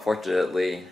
Unfortunately,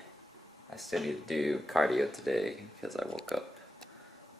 I still need to do cardio today because I woke up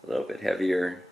a little bit heavier.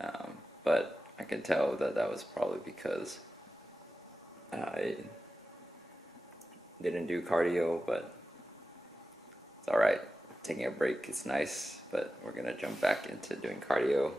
Um, but I can tell that that was probably because I didn't do cardio, but it's alright. Taking a break is nice, but we're gonna jump back into doing cardio.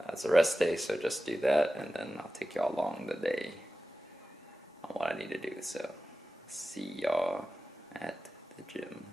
Uh, it's a rest day, so just do that, and then I'll take y'all along the day on what I need to do. So, see y'all gym.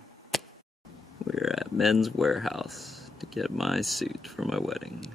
We're at Men's Warehouse to get my suit for my wedding.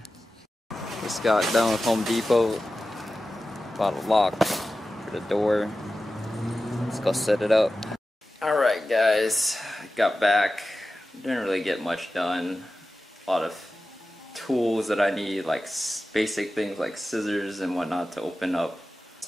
Just got done with Home Depot. Bought a lock for the door. Let's go set it up. Alright guys, got back. Didn't really get much done. A lot of tools that I need, like basic things like scissors and whatnot to open up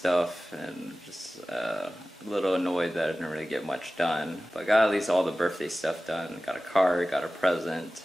stuff and just uh, a little annoyed that I didn't really get much done. But got at least all the birthday stuff done. Got a card, got a present,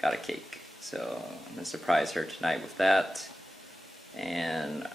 got a cake. So I'm gonna surprise her tonight with that. And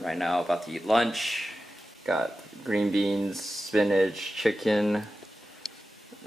right now about to eat lunch. Got green beans, spinach, chicken.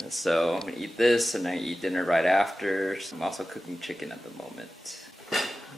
So I'm gonna eat this and I eat dinner right after. So I'm also cooking chicken at the moment.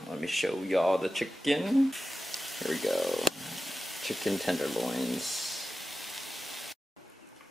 Let me show y'all the chicken. Here we go. Chicken tenderloins.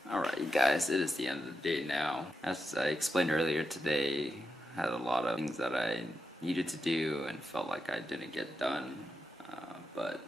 Alright you guys, it is the end of the day now. As I explained earlier today, I had a lot of things that I needed to do and felt like I didn't get done. Uh, but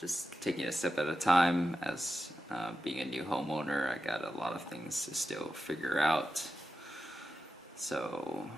just taking a step at a time as uh, being a new homeowner, I got a lot of things to still figure out. So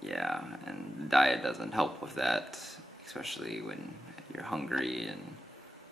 yeah, and diet doesn't help with that, especially when you're hungry and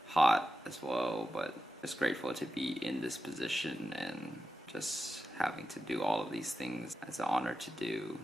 hot as well, but just grateful to be in this position and just having to do all of these things as an honor to do.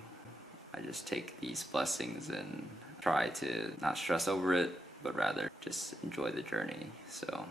I just take these blessings and try to not stress over it, but rather just enjoy the journey. So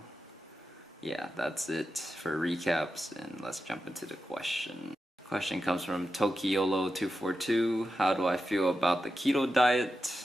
yeah, that's it for recaps and let's jump into the question. Question comes from Tokiolo242. How do I feel about the keto diet?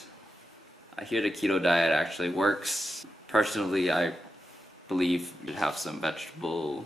I hear the keto diet actually works. Personally, I believe you have some vegetable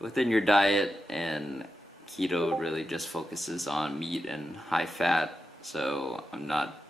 within your diet and keto really just focuses on meat and high fat so I'm not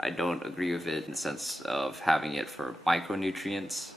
I don't agree with it in the sense of having it for micronutrients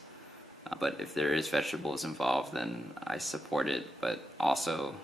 uh, but if there is vegetables involved then I support it but also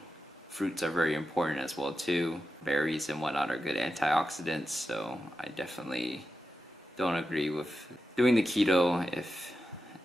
fruits are very important as well too berries and whatnot are good antioxidants so I definitely don't agree with doing the keto if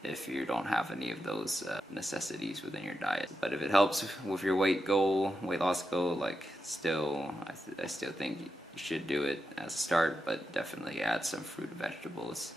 if you don't have any of those uh, necessities within your diet. But if it helps with your weight goal, weight loss goal, like still, I, I still think you should do it as a start, but definitely add some fruit and vegetables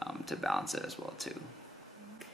um, to balance it as well too.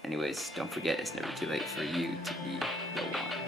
Anyways, don't forget it's never too late for you to be the one.